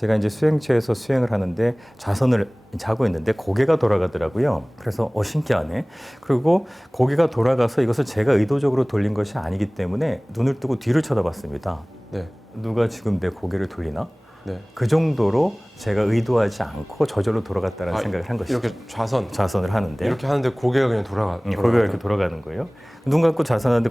제가 이제 수행체에서 수행을 하는데 좌선을 자고 있는데 고개가 돌아가더라고요. 그래서 어 신기하네. 그리고 고개가 돌아가서 이것을 제가 의도적으로 돌린 것이 아니기 때문에 눈을 뜨고 뒤를 쳐다봤습니다. 네. 누가 지금 내 고개를 돌리나? 네. 그 정도로 제가 의도하지 않고 저절로 돌아갔다는 아, 생각을 한 것이죠. 이렇게 좌선 좌선을 하는데 이렇게 하는데 고개가 그냥 돌아가. 예, 고개가 이렇게 돌아가는 거예요. 눈 감고 좌선하는데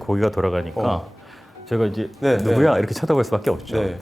고개가 돌아가니까 어. 제가 이제 네, 누구야 이렇게 쳐다볼 수밖에 없죠. 네.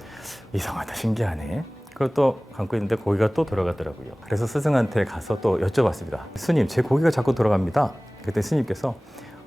이상하다, 신기하네. 그걸 또 감고 있는데 고개가 또 돌아가더라고요. 그래서 스승한테 가서 또 여쭤봤습니다. 스님, 제 고개가 자꾸 돌아갑니다. 그때 스님께서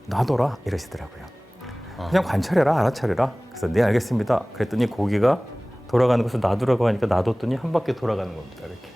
놔둬라 이러시더라고요. 아. 그냥 관찰해라, 알아차려라. 그래서 네 알겠습니다. 그랬더니 고개가 돌아가는 것을 놔두라고 하니까 놔뒀더니 한 바퀴 돌아가는 겁니다. 이렇게.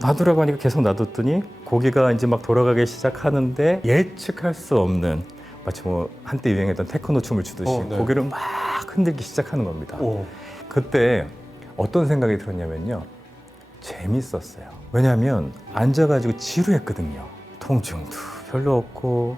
놔두라고 하니까 계속 놔뒀더니 고기가 이제 막 돌아가기 시작하는데 예측할 수 없는 마치 뭐 한때 유행했던 테크노 춤을 추듯이 어, 네. 고개를 막 흔들기 시작하는 겁니다. 오. 그때 어떤 생각이 들었냐면요. 재밌었어요. 왜냐하면 앉아가지고 지루했거든요. 통증도 별로 없고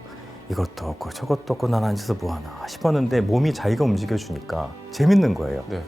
이것도 없고 저것도 없고 난 앉아서 뭐하나 싶었는데 몸이 자기가 움직여주니까 재밌는 거예요. 네.